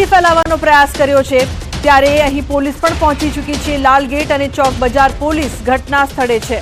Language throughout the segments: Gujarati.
અશાંતિ ફેલાવવાનો પ્રયાસ કર્યો છે. ત્યારે અહીં પોલીસ પણ પહોંચી ચૂકી છે. લાલ ગેટ અને ચોક બજાર પોલીસ ઘટના સ્થળે છે.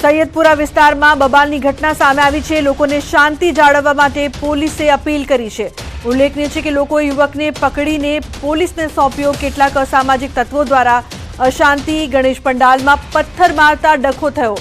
સૈયદપુરા વિસ્તારમાં બબાલની ઘટના સામે આવી છે. લોકોને શાંતિ જાળવવા માટે પોલીસે અપીલ કરી છે. ઉલ્લેખનીય છે કે લોકોએ યુવકને પકડીને પોલીસને સોંપ્યો. કેટલાક અસામાજિક તત્વો દ્વારા અશાંતિ ગણેશ પંડાલમાં પથ્થર મારતા ડખો થયો.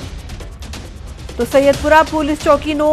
તો સૈયદપુરા પોલીસ ચોકીનો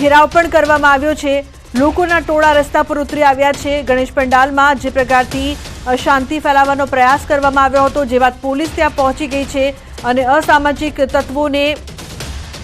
ઘેરાવ પણ કરવામાં આવ્યો છે. લોકોના ટોળા રસ્તા પર ઉતરી આવ્યા છે. ગણેશ પંડાલમાં જે પ્રકારથી અશાંતિ ફેલાવવાનો પ્રયાસ કરવામાં આવ્યો હતો, જે વાત પોલીસ ત્યાં પહોંચી ગઈ છે અને અસામાજિક તત્વોને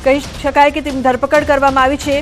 કહી શકાય કે તેમની ધરપકડ કરવામાં આવી છે.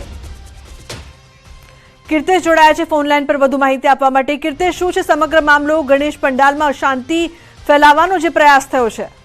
કીર્તેશ જોડાયા છે ફોનલાઈન પર વધુ માહિતી આપવા માટે. કીર્તેશ, શું છે સમગ્ર મામલો? ગણેશ પંડાલમાં અશાંતિ ફેલાવવાનો જે પ્રયાસ થયો છે?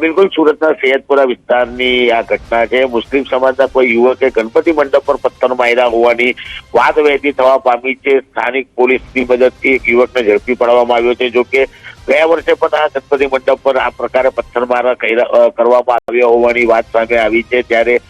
બિલકુલ. સુરતના સૈયદપુરા વિસ્તારની આ ઘટના છે. મુસ્લિમ સમાજના કોઈ યુવકે ગણપતિ મંડપ પર પથ્થર માર્યા હોવાની વાત વહેતી થવા પામી છે. સ્થાનિક પોલીસની મદદથી એક યુવકને ઝડપી પાડવામાં આવ્યો છે. જો કે ગયા વર્ષે પણ આ ગણપતિ મંડપ પર આ પ્રકારે પથ્થરમારા કર્યા- કરવામાં આવ્યા હોવાની વાત સામે આવી છે. ત્યારે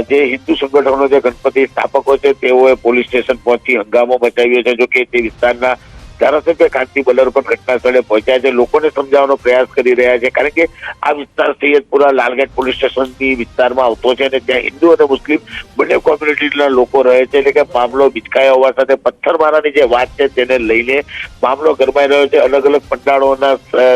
જે હિન્દુ સંગઠનો જે ગણપતિ સ્થાપકો છે, તેઓએ પોલીસ સ્ટેશન પહોંચી હંગામો મચાવ્યો છે. જોકે તે વિસ્તારના ધારાસભ્ય કાંતિ બલર પણ ઘટના સ્થળે પહોંચ્યા છે. લોકોને સમજાવવાનો પ્રયાસ કરી રહ્યા છે. કારણ કે આ વિસ્તાર સૈયદપુરા લાલગેટ પોલીસ સ્ટેશનથી વિસ્તારમાં આવતો છે અને ત્યાં હિન્દુ અને મુસ્લિમ બંને કોમ્યુનિટીના લોકો રહે છે. એટલે કે મામલો બિચકાયા હોવા સાથે પથ્થરમારાની જે વાત છે તેને લઈને મામલો ગરમાઈ રહ્યો છે. અલગ અલગ પંડાળોના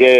જે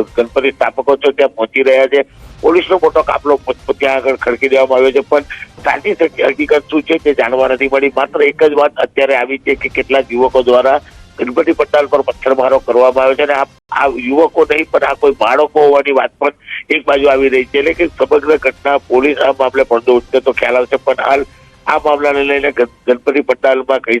ગણપતિ સ્થાપકો છે ત્યાં પહોંચી રહ્યા છે. પોલીસનો મોટો કાફલો ત્યાં આગળ ખડકી દેવામાં આવ્યો છે. પણ સાચી હકીકત શું છે તે જાણવા નથી મળી. માત્ર એક જ વાત અત્યારે આવી છે કે કેટલાક યુવકો દ્વારા ગણપતિ પંડાલ પર પથ્થરમારો કરવામાં આવ્યો છે અને આ યુવકો નહીં, પણ આ કોઈ બાળકો હોવાની વાત પણ એક બાજુ આવી રહી છે. એટલે કે સમગ્ર ઘટના પોલીસ આ મામલે પડદો ઉઠશે તો ખ્યાલ આવશે, પણ હાલ આ મામલાને લઈને ગણપતિ પંડાલમાં કહી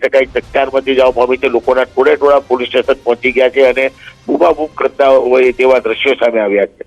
શકાય ચકચાર મચી જવા પામી છે. લોકોના ટોળે ટોળા પોલીસ સ્ટેશન પહોંચી ગયા છે અને બૂમાબૂમ કરતા હોય તેવા દ્રશ્યો સામે આવ્યા છે.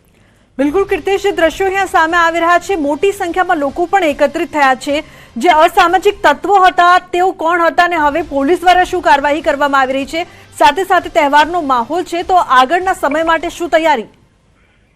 બિલકુલ, કીર્તેશ, દ્રશ્યો અહીંયા સામે આવી રહ્યા છે. મોટી સંખ્યામાં લોકો પણ એકત્રિત થયા છે. જે અસામાજિક તત્વો હતા, તેઓ કોણ હતા અને હવે પોલીસ દ્વારા શું કાર્યવાહી કરવામાં આવી રહી છે? સાથે સાથે તહેવારનો માહોલ છે, તો આગળના સમય માટે શું તૈયારી?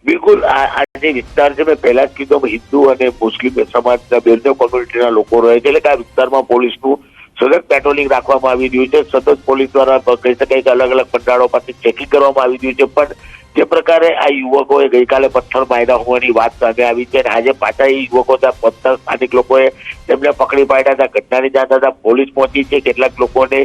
બિલકુલ, આ જે વિસ્તાર છે, મેં પહેલા જ કીધું હિન્દુ અને મુસ્લિમ સમાજના બંને કોમ્યુનિટીના લોકો રહે છે, એટલે આ વિસ્તારમાં પોલીસનું સતત પેટ્રોલિંગ રાખવામાં આવી રહ્યું છે. સતત પોલીસ દ્વારા કહી શકાય કે અલગ અલગ પંડાળો પાસે ચેકિંગ કરવામાં આવી રહ્યું છે, પણ જે પ્રકારે આ યુવકોએ ગઈકાલે પથ્થર માર્યા હોવાની વાત સામે આવી છે અને આજે પાછા એ યુવકો ત્યાં પથ્થર સ્થાનિક લોકોએ તેમને પકડી પાડ્યા હતા. ઘટનાની જાણ થતા પોલીસ પહોંચી છે. કેટલાક લોકોને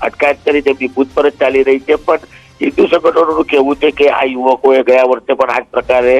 અટકાયત કરી તેમની પૂછપરછ ચાલી રહી છે. પણ હિન્દુ સંગઠનોનું કહેવું છે કે આ યુવકોએ ગયા વર્ષે પણ આ જ પ્રકારે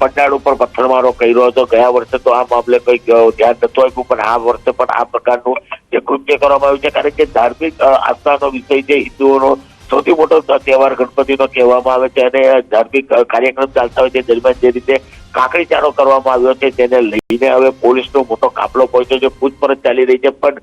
પંડાળ ઉપર પથ્થરમારો કર્યો હતો. ગયા વર્ષે તો આ મામલે કંઈક ધ્યાન નતું આપ્યું, પણ આ વર્ષે પણ આ પ્રકારનું જે કૃત્ય કરવામાં આવ્યું છે. કારણ કે ધાર્મિક આસ્થાનો વિષય છે. હિન્દુઓનો સૌથી મોટો તહેવાર ગણપતિનો કહેવામાં આવે છે અને ધાર્મિક કાર્યક્રમ ચાલતા હોય તે દરમિયાન જે રીતે કાકડી ચારો કરવામાં આવ્યો છે તેને લઈને હવે પોલીસનો મોટો કાફલો પહોંચ્યો છે, પૂછપરછ ચાલી રહી છે, પણ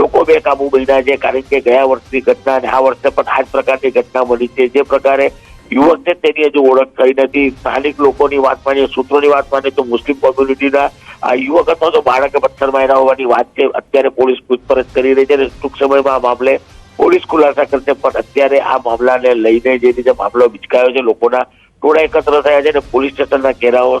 લોકો બેકાબુ બન્યા છે, કારણ કે ગયા વર્ષની ઘટના અને આ વર્ષે પણ આ જ પ્રકારની ઘટના બની છે. જે પ્રકારે યુવક છે તેની હજુ ઓળખ થઈ નથી. સ્થાનિક લોકોની વાત માનીએ, સૂત્રોની વાત માનીએ, તો મુસ્લિમ કોમ્યુનિટીના આ યુવક અથવા તો બાળકે પથ્થર માર્યા હોવાની વાત છે. અત્યારે પોલીસ પૂછપરછ કરી રહી છે અને ટૂંક સમયમાં આ મામલે પોલીસ ખુલાસા કરશે, પણ અત્યારે આ મામલાને લઈને જે રીતે મામલો વિચકાયો છે, લોકોના ટોળા એકત્ર થયા છે અને પોલીસ સ્ટેશનના ઘેરાઓ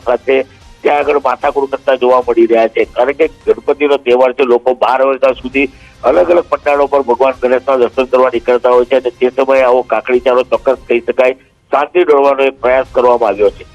સાથે ત્યાં આગળ માથાકૂટ કરતા જોવા મળી રહ્યા છે. કારણ કે ગણપતિનો તહેવાર છે, લોકો બાર વાગ્યા સુધી અલગ અલગ પંડાળો પર ભગવાન ગણેશના દર્શન કરવા નીકળતા હોય છે અને તે સમયે આવો કાકડી ચારો ચોક્કસ કહી શકાય. શાંતિ ડોળવાનો એક પ્રયાસ કરવામાં આવ્યો છે.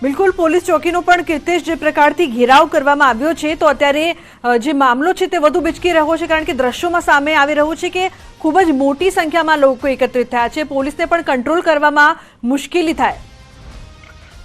બિલકુલ, પોલીસ ચોકીનો પણ કીર્તેશ જે પ્રકારથી ઘેરાવ કરવામાં આવ્યો છે, તો અત્યારે જે મામલો છે તે વધુ બિચકી રહ્યો છે, કારણ કે દ્રશ્યોમાં સામે આવી રહ્યું છે કે ખૂબ જ મોટી સંખ્યામાં લોકો એકત્રિત થયા છે. પોલીસને પણ કંટ્રોલ કરવામાં મુશ્કેલી થાય.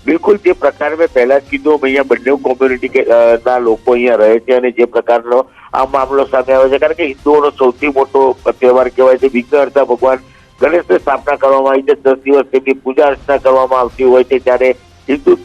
બિલકુલ, જે પ્રકાર મેં પહેલા જ કીધું અહીંયા બંને કોમ્યુનિટી ના લોકો અહીંયા રહે છે અને જે પ્રકારનો આ મામલો સામે આવે છે, કારણ કે હિન્દુઓનો સૌથી મોટો તહેવાર કહેવાય છે વિઘ્નહર્તા ભગવાન ગણેશની સ્થાપના કરવામાં આવી છે, દસ દિવસ તેમની પૂજા અર્ચના કરવામાં આવતી હોય છે, ત્યારે હિન્દુ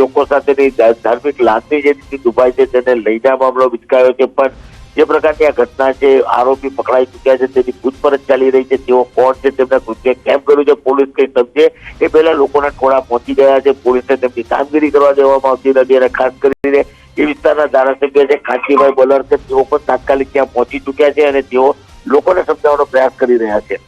લોકો સાથેની ધાર્મિક લાગણી જે રીતે દુભાય છે, તેને લઈને મામલો વિચકાયો છે. પણ જે પ્રકારની આ ઘટના છે, આરોપી પકડાઈ ચુક્યા છે, તેની પૂછપરછ ચાલી રહી છે. તેઓ કોણ છે, તેમના કૃત્ય કેમ કર્યું છે, પોલીસ કઈ સમજે? એ પહેલા લોકોના ટોળા પહોંચી ગયા છે. પોલીસને તેમની કામગીરી કરવા દેવામાં આવતી નથી. અને ખાસ કરીને એ વિસ્તારના ધારાસભ્ય છે કાંતિભાઈ બોલર છે, તેઓ પણ તાત્કાલિક ત્યાં પહોંચી ચુક્યા છે અને તેઓ લોકોને સમજાવવાનો પ્રયાસ કરી રહ્યા છે.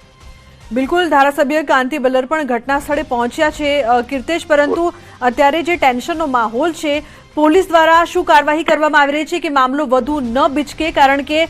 બિલકુલ, ધારાસભ્ય કાંતિ બલર પણ ઘટના સ્થળે પહોંચ્યા છે કીર્તેશ, પરંતુ અત્યારે જે ટેન્શનનો માહોલ છે પોલીસ દ્વારા શું કાર્યવાહી કરવામાં આવી રહી છે કે મામલો વધુ ન બિચકે? કારણ કે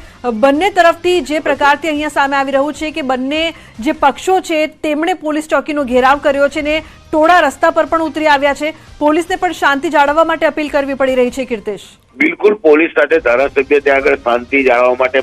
બંને તરફથી જે પ્રકારથી અહીંયા સામે આવી રહ્યું છે કે બંને જે પક્ષો છે, તેમણે પોલીસ ચોકીનો ઘેરાવ કર્યો છે ને ટોળા રસ્તા પર પણ ઉતરી આવ્યા છે. પોલીસને પણ શાંતિ જાળવવા માટે અપીલ કરવી પડી રહી છે, કીર્તેશ. બિલકુલ, પોલીસ સાથે ધારાસભ્ય ત્યાં આગળ શાંતિ જાળવવા માટે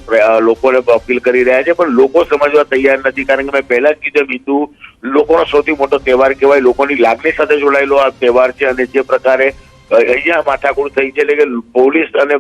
લોકોને અપીલ કરી રહ્યા છે. પણ લોકો સમજવા તૈયાર નથી. કારણ કે મેં પહેલા જ કીધું બીજું લોકોનો સૌથી મોટો તહેવાર કહેવાય. લોકોની લાગણી સાથે જોડાયેલો આ તહેવાર છે અને જે પ્રકારે અહીંયા માથાકૂટ થઈ છે. એટલે કે પોલીસ અને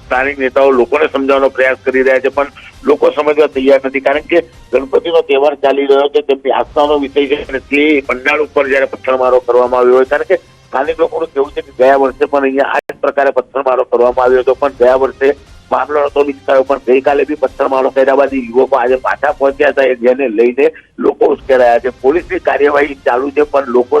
સ્થાનિક નેતાઓ લોકોને સમજાવવાનો પ્રયાસ કરી રહ્યા છે. પણ લોકો સમજવા તૈયાર નથી. કારણ કે ગણપતિનો તહેવાર ચાલી રહ્યો છે. તેમની આસ્થાનો વિષય છે. અને તે પંડાળ ઉપર જયારે પથ્થરમારો કરવામાં આવ્યો હોય, કારણ કે સ્થાનિક લોકોનું કેવું છે કે ગયા વર્ષે પણ અહીંયા આ જ પ્રકારે પથ્થરમારો કરવામાં આવ્યો હતો. પણ ગયા વર્ષે મામલો નતો વિસ્તારો પણ ગઈકાલે બી પથ્થરમારો કર્યા બાદ યુવકો આજે પાછા પહોંચ્યા હતા. જેને લઈને લોકો ઉશ્કેરાયા છે. પોલીસની કાર્યવાહી ચાલુ છે, પણ લોકો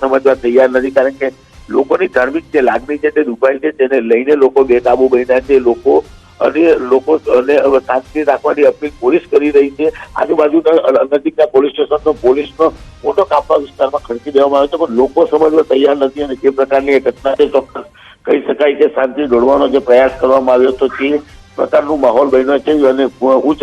સમજવા તૈયાર નથી. કારણ કે લોકોની ધાર્મિક જે લાગણી છે તે દુભાઈ છે, તેને લઈને લોકો બેકાબુ બન્યા છે, લોકો અને લોકો અને શાંતિ રાખવાની અપીલ પોલીસ કરી રહી છે. આજુબાજુના નજીકના પોલીસ સ્ટેશનનો પોલીસનો મોટો કાપવા વિસ્તારમાં ખડકી દેવામાં આવ્યો છે, પણ લોકો સમજવા તૈયાર નથી અને જે પ્રકારની ઘટના છે, ચોક્કસ કહી શકાય કે શાંતિ દોડવાનો જે પ્રયાસ કરવામાં આવ્યો હતો, તે પ્રકારનું માહોલ બન્યો છે અને ઉચ્ચ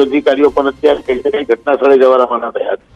અધિકારીઓ પણ અત્યારે કહી શકાય ઘટના સ્થળે જવા રવાના થયા છે.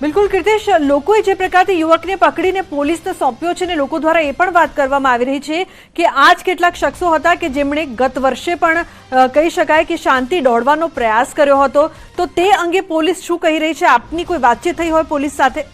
બિલકુલ કીર્તેશ, લોકોએ જે પ્રકારથી યુવકને પકડીને પોલીસને સોંપ્યો છે અને લોકો દ્વારા એ પણ વાત કરવામાં આવી રહી છે કે આ જ કેટલાક શખ્સો હતા કે જેમણે ગત વર્ષે પણ કહી શકાય કે શાંતિ દોડવાનો પ્રયાસ કર્યો હતો. તો તે અંગે પોલીસ શું કહી રહી છે? આપની કોઈ વાતચીત થઈ હોય પોલીસ સાથે?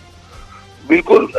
બિલકુલ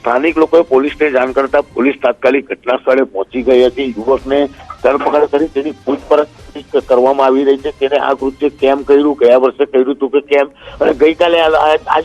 સ્થાનિક લોકોએ પોલીસને જાણ કરતા પોલીસ તાત્કાલિક ઘટના સ્થળે પહોંચી ગઈ હતી. યુવકને ધરપકડ કરી તેની પૂછપરછ કરવામાં આવી રહી છે. તેને આ કૃત્ય કેમ કર્યું? ગયા વર્ષે કર્યું હતું કે કેમ? અને ગઈકાલે આ આ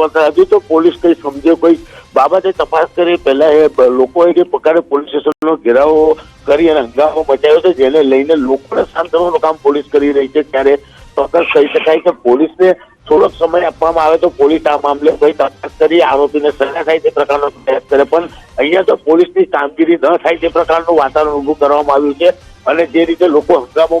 હજુ તો પોલીસ કઈ સમજે કોઈ બાબતે તપાસ કરી પહેલા એ લોકોએ જે પ્રકારે પોલીસ સ્ટેશનનો ઘેરાવો કરી અને હંગામો મચાવ્યો છે, જેને લઈને લોકોને શાંતવાનું કામ પોલીસ કરી રહી છે. ત્યારે ચોક્કસ કહી શકાય કે પોલીસને થોડોક સમય આપવામાં આવે તો પોલીસ આ મામલે કોઈ તપાસ કરી, આરોપીને સજા થાય તે પ્રકારનો પ્રયાસ કરે. પણ અહીંયા તો પોલીસની કામગીરી ન થાય તે પ્રકારનું વાતાવરણ ઊભું કરવામાં આવ્યું છે. અને જે રીતે લોકો હંગામો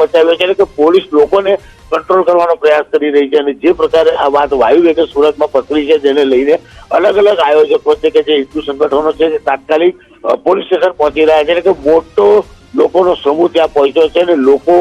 મચાવ્યો છે કે પોલીસ લોકોને કંટ્રોલ કરવાનો પ્રયાસ કરી રહી છે અને જે પ્રકારે આ વાત વાયુ વેગે સુરતમાં પથરી છે જેને લઈને અલગ અલગ આયોજકો છે કે જે હિન્દુ સંગઠનો છે તે તાત્કાલિક પોલીસ સ્ટેશન પહોંચી રહ્યા છે એટલે કે મોટો લોકોનો સમૂહ ત્યાં પહોંચ્યો છે અને લોકો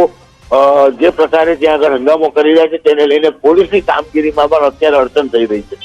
જે પ્રકારે ત્યાં આગળ હંગામો કરી રહ્યા છે તેને લઈને પોલીસની કામગીરીમાં પણ અત્યારે અડચણ થઈ રહી છે.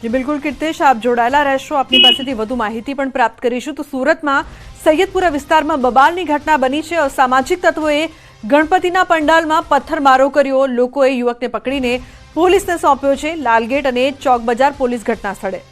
જી, બિલકુલ કીર્તેશ, આપ જોડાયેલા રહેશો. આપની પાસેથી વધુ માહિતી પણ પ્રાપ્ત કરીશું. તો સુરતમાં સૈયદપુરા વિસ્તારમાં બબાલની ઘટના બની છે. સામાજિક તત્વોએ ગણપતિના પંડાલમાં પથ્થરમારો કર્યો. લોકોએ યુવકને પકડીને પોલીસને સોંપ્યો છે. લાલગેટ અને ચોક બજાર પોલીસ ઘટના સ્થળે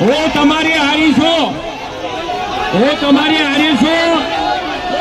હું તમારી હારી છું. હું તમારી હારી છું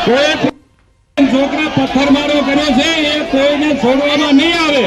કોઈ છોકરા પથ્થરમારો કર્યો છે, એ કોઈને છોડવામાં નહીં આવે.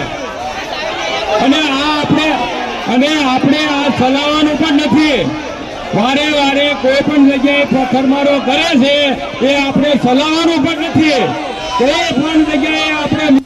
અને આ આપણે, અને આપણે આ ચલાવવાનું પણ નથી. વારે વારે કોઈ પણ જગ્યાએ પથ્થરમારો કરે છે, એ આપણે ચલાવવાનું પણ નથી. કોઈ પણ જગ્યાએ આપણે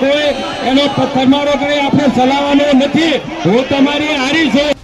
કોઈ એનો પથ્થરમારો કરે આપણે ચલાવવાનો નથી. હું તમારી હારી છું.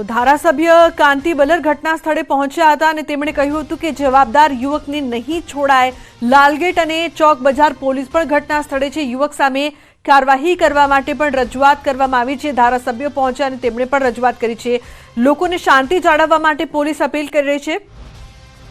તો ધારાસભ્ય કાંતિ બલર ઘટના સ્થળે પહોંચ્યા હતા અને તેમણે કહ્યું હતું કે જવાબદાર યુવકને નહીં છોડાય. લાલગેટ અને ચોક બજાર પોલીસ પણ ઘટના સ્થળે છે. યુવક સામે કાર્યવાહી કરવા માટે પણ રજૂઆત કરવામાં આવી છે. ધારાસભ્યો પહોંચ્યા અને તેમણે પણ રજૂઆત કરી છે. લોકોને શાંતિ જાળવવા માટે પોલીસ અપીલ કરી રહી છે.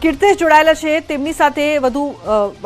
કીર્તેશ જોડાયેલા છે. તેમની સાથે વધુ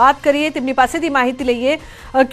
વાત કરીએ. તેમની પાસેથી માહિતી લઈએ.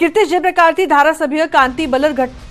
કીર્તેશ, જે પ્રકારથી ધારાસભ્ય કાંતિ બલર ઘટ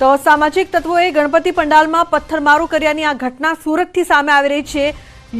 તો સામાજિક તત્વોએ ગણપતિ પંડાલમાં પથ્થરમારો કર્યાની આ ઘટના સુરતથી સામે આવી રહી છે.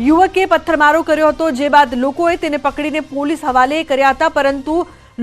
યુવકે પથ્થરમારો કર્યો હતો, જે બાદ લોકોએ તેને પકડીને પોલીસ હવાલે કર્યા હતા, પરંતુ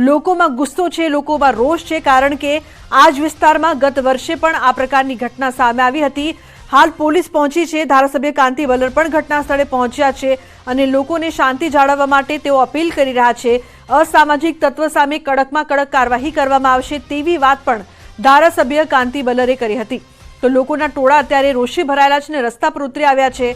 લોકોમાં ગુસ્સો છે, લોકોમાં રોષ છે, કારણ કે આ જ વિસ્તારમાં ગત વર્ષે પણ આ પ્રકારની ઘટના સામે આવી હતી. હાલ પોલીસ પહોંચી છે, ધારાસભ્ય કાંતિ વલર પણ ઘટના સ્થળે પહોંચ્યા છે અને લોકોને શાંતિ જાળવવા માટે તેઓ અપીલ કરી રહ્યા છે. અસામાજિક તત્વ સામે કડકમાં કડક કાર્યવાહી કરવામાં આવશે તેવી વાત પણ ધારાસભ્ય કાંતિ બલરે કરી હતી. તો લોકોના ટોળા અત્યારે રોષે ભરાયેલા છે અને રસ્તા પર ઉતરી આવ્યા છે.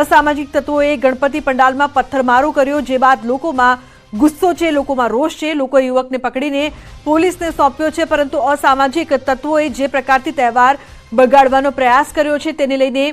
અસામાજિક તત્વોએ ગણપતિ પંડાલમાં પથ્થરમારો કર્યો, જે બાદ લોકોમાં ગુસ્સો છે, લોકોમાં રોષ છે. લોકોએ યુવકને પકડીને પોલીસને સોંપ્યો છે, પરંતુ અસામાજિક તત્વોએ જે પ્રકારથી તહેવાર બગાડવાનો પ્રયાસ કર્યો છે, તેને લઈને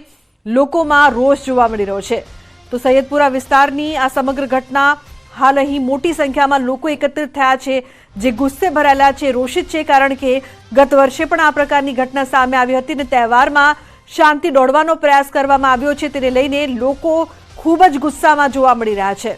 લોકોમાં રોષ જોવા મળી રહ્યો છે. તો સૈયદપુરા વિસ્તારની આ સમગ્ર ઘટના હાલ અહીં મોટી સંખ્યામાં લોકો એકત્રિત થયા છે, જે ગુસ્સે ભરાયેલા છે, રોષિત છે, કારણ કે ગત વર્ષે પણ આ પ્રકારની ઘટના સામે આવી હતી અને તહેવારમાં શાંતિ દોડવાનો પ્રયાસ કરવામાં આવ્યો છે. તેને લઈને લોકો ખૂબ જ ગુસ્સામાં જોવા મળી રહ્યા છે.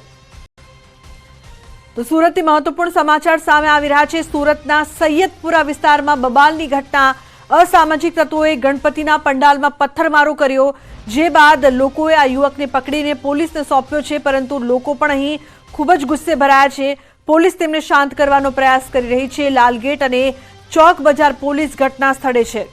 તો સુરતથી મહત્વપૂર્ણ સમાચાર સામે આવી રહ્યા છે. સુરતના સૈયદપુરા વિસ્તારમાં બબાલની ઘટના. અસામાજિક તત્વોએ ગણપતિના પંડાલમાં પથ્થરમારો કર્યો, જે બાદ લોકોએ આ યુવકને પકડીને પોલીસને સોંપ્યો છે, પરંતુ લોકો પણ અહીં ખૂબ જ ગુસ્સે ભરાયા છે. પોલીસ તેમને શાંત કરવાનો પ્રયાસ કરી રહી છે. લાલગેટ અને ચોક બજાર પોલીસ ઘટના સ્થળે છે.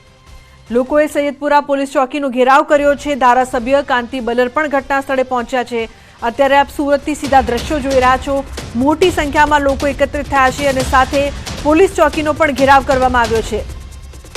લોકોએ સૈયદપુરા પોલીસ ચોકીનો ઘેરાવ કર્યો છે. ધારાસભ્ય કાંતિ બલર પણ ઘટના સ્થળે પહોંચ્યા છે. અત્યારે આપ સુરતથી સીધા દ્રશ્યો જોઈ રહ્યા છો. મોટી સંખ્યામાં લોકો એકત્રિત થયા છે અને સાથે પોલીસ ચોકીનો પણ ઘેરાવ કરવામાં આવ્યો છે.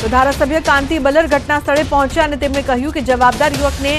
તો ધારાસભ્ય કાંતિ બલર ઘટના સ્થળે પહોંચ્યા અને તેમણે કહ્યું કે જવાબદાર યુવકને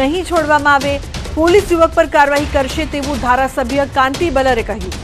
નહીં છોડવામાં આવે. પોલીસ યુવક પર કાર્યવાહી કરશે તેવું ધારાસભ્ય કાંતિ બલરે કહ્યું.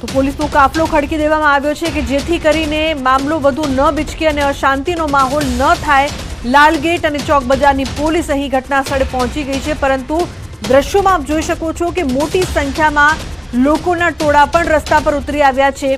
તો પોલીસનો કાફલો ખડકી દેવામાં આવ્યો છે કે જેથી કરીને મામલો વધુ ન બિચકે અને અશાંતિનો માહોલ ન થાય, લાલગેટ અને ચોક બજારની પોલીસ અહીં ઘટના સ્થળે પહોંચી ગઈ છે. પરંતુ દ્રશ્યોમાં આપ જોઈ શકો છો કે મોટી સંખ્યામાં લોકોના ટોળા પણ રસ્તા પર ઉતરી આવ્યા છે,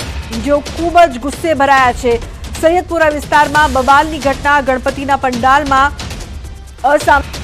જેઓ ખૂબ જ ગુસ્સે ભરાયા છે. સૈયદપુરા વિસ્તારમાં બબાલની ઘટના ગણપતિના પંડાલમાં અસામ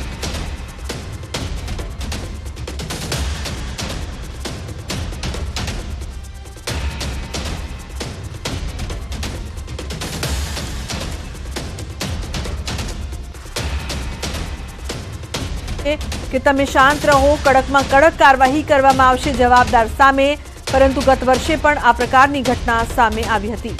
કે તમે શાંત રહો, કડકમાં કડક કાર્યવાહી કરવામાં આવશે જવાબદાર સામે, પરંતુ ગત વર્ષે પણ આ પ્રકારની ઘટના સામે આવી હતી.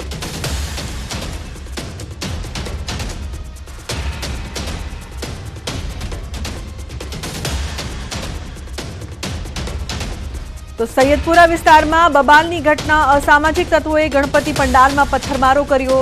તો સૈયદપુરા વિસ્તારમાં બબાલની ઘટના અસામાજિક તત્વોએ ગણપતિ પંડાલમાં પથ્થરમારો કર્યો.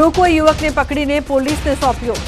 લોકોએ યુવકને પકડીને પોલીસને સોંપ્યો.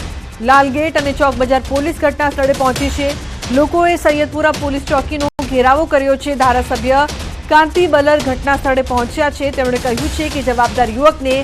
લાલગેટ અને ચોક બજાર પોલીસ ઘટના સ્થળે પહોંચી છે. લોકોએ સૈયદપુરા પોલીસ ચોકીનો ઘેરાવો કર્યો છે. ધારાસભ્ય કાંતિ બલર ઘટના સ્થળે પહોંચ્યા છે. તેમણે કહ્યું છે કે જવાબદાર યુવકને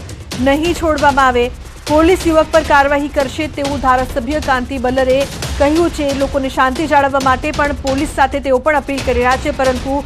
નહીં છોડવામાં આવે. પોલીસ યુવક પર કાર્યવાહી કરશે તેવું ધારાસભ્ય કાંતિ બલરે કહ્યું છે. લોકોને શાંતિ જાળવવા માટે પણ પોલીસ સાથે તેઓ પણ અપીલ કરી રહ્યા છે, પરંતુ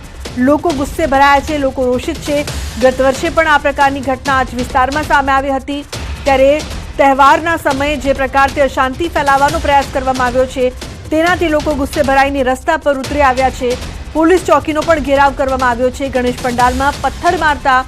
લોકો ગુસ્સે ભરાયા છે, લોકો રોષિત છે. ગત વર્ષે પણ આ પ્રકારની ઘટના આજ વિસ્તારમાં સામે આવી હતી. ત્યારે તહેવારના સમયે જે પ્રકારથી અશાંતિ ફેલાવવાનો પ્રયાસ કરવામાં આવ્યો છે તેનાથી લોકો ગુસ્સે ભરાઈને રસ્તા પર ઉતરી આવ્યા છે. પોલીસ ચોકીનો પણ ઘેરાવ કરવામાં આવ્યો છે. ગણેશ પંડાલમાં પથ્થર મારતા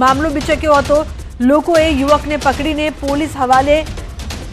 મામલો બિચક્યો હતો. લોકોએ યુવકને પકડીને પોલીસ હવાલે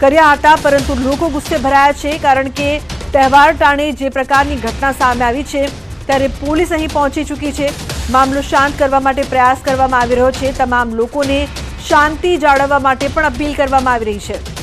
કર્યા હતા, પરંતુ લોકો ગુસ્સે ભરાયા છે કારણ કે તહેવાર ટાણે જે પ્રકારની ઘટના સામે આવી છે, ત્યારે પોલીસ અહીં પહોંચી ચૂકી છે. મામલો શાંત કરવા માટે પ્રયાસ કરવામાં આવી રહ્યો છે. તમામ લોકોને શાંતિ જાળવવા માટે પણ અપીલ કરવામાં આવી રહી છે.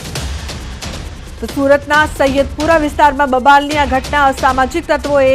તો સુરતના સૈયદપુરા વિસ્તારમાં બબાલની આ ઘટના અસામાજિક તત્વોએ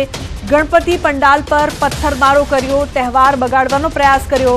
ગણપતિ પંડાલ પર પથ્થરમારો કર્યો, તહેવાર બગાડવાનો પ્રયાસ કર્યો.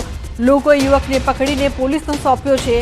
લોકોએ યુવકને પકડીને પોલીસને સોંપ્યો છે.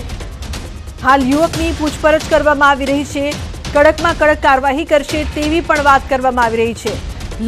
હાલ યુવકની પૂછપરછ કરવામાં આવી રહી છે. કડકમાં કડક કાર્યવાહી કરશે તેવી પણ વાત કરવામાં આવી રહી છે.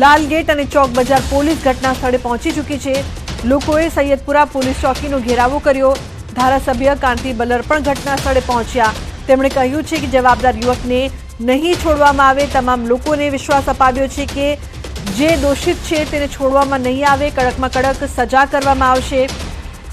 લાલ ગેટ અને ચોક બજાર પોલીસ ઘટના સ્થળે પહોંચી ચૂકી છે. લોકોએ સૈયદપુરા પોલીસ ચોકીનો ઘેરાવો કર્યો. ધારાસભ્ય કાંતિ બલર પણ ઘટના સ્થળે પહોંચ્યા. તેમણે કહ્યું છે કે જવાબદાર યુવકને નહીં છોડવામાં આવે. તમામ લોકોને વિશ્વાસ અપાવ્યો છે કે જે દોષિત છે તેને છોડવામાં નહીં આવે. કડકમાં કડક સજા કરવામાં આવશે.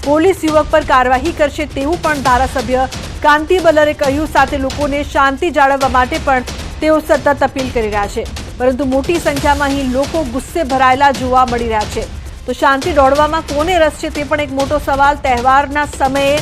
પોલીસ યુવક પર કાર્યવાહી કરશે તેવું પણ ધારાસભ્ય કાંતિ બલરે કહ્યું. સાથે લોકોને શાંતિ જાળવવા માટે પણ તેઓ સતત અપીલ કરી રહ્યા છે. પરંતુ મોટી સંખ્યામાં અહીં લોકો ગુસ્સે ભરાયેલા જોવા મળી રહ્યા છે. તો શાંતિ દોડવામાં કોને રસ છે તે પણ એક મોટો સવાલ. તહેવારના સમયે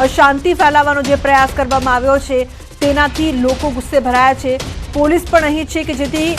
અશાંતિ ફેલાવવાનો જે પ્રયાસ કરવામાં આવ્યો છે, તેનાથી લોકો ગુસ્સે ભરાયા છે. પોલીસ પણ અહીં છે કે જેથી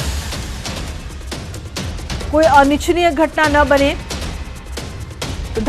કોઈ અનિચ્છનીય ઘટના ન બને.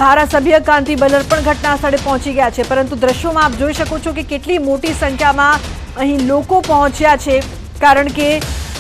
ધારાસભ્ય કાંતિ બલર પણ ઘટના સ્થળે પહોંચી ગયા છે. પરંતુ દ્રશ્યોમાં આપ જોઈ શકો છો કે કેટલી મોટી સંખ્યામાં અહીં લોકો પહોંચ્યા છે. કારણ કે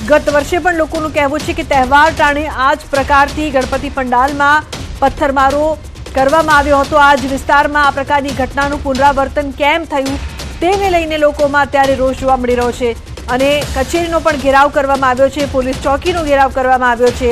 ગત વર્ષે પણ લોકોનું કહેવું છે કે તહેવાર ટાણે આ જ પ્રકારથી ગણપતિ પંડાલમાં પથ્થરમારો કરવામાં આવ્યો હતો. આ જ વિસ્તારમાં આ પ્રકારની ઘટનાનું પુનરાવર્તન કેમ થયું તેને લઈને લોકોમાં અત્યારે રોષ જોવા મળી રહ્યો છે અને કચેરીનો પણ ઘેરાવ કરવામાં આવ્યો છે. પોલીસ ચોકીનો ઘેરાવ કરવામાં આવ્યો છે.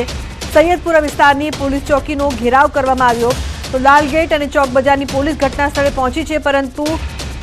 સૈયદપુરા વિસ્તારની પોલીસ ચોકીનો ઘેરાવ કરવામાં આવ્યો. તો લાલગેટ અને ચોક બજારની પોલીસ ઘટના સ્થળે પહોંચી છે, પરંતુ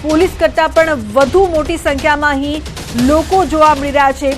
પોલીસ કરતાં પણ વધુ મોટી સંખ્યામાં અહીં લોકો જોવા મળી રહ્યા છે.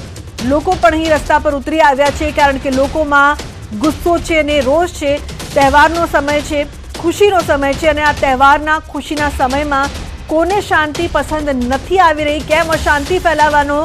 લોકો પણ અહીં રસ્તા પર ઉતરી આવ્યા છે, કારણ કે લોકોમાં ગુસ્સો છે અને રોષ છે. તહેવારનો સમય છે. ખુશીનો સમય છે અને આ તહેવારના ખુશીના સમયમાં કોને શાંતિ પસંદ નથી આવી રહી. કેમ અશાંતિ ફેલાવવાનો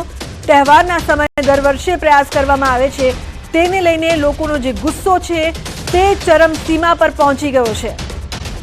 તહેવારના સમયે દર વર્ષે પ્રયાસ કરવામાં આવે છે. તેને લઈને લોકોનો જે ગુસ્સો છે તે ચરમસીમા પર પહોંચી ગયો છે.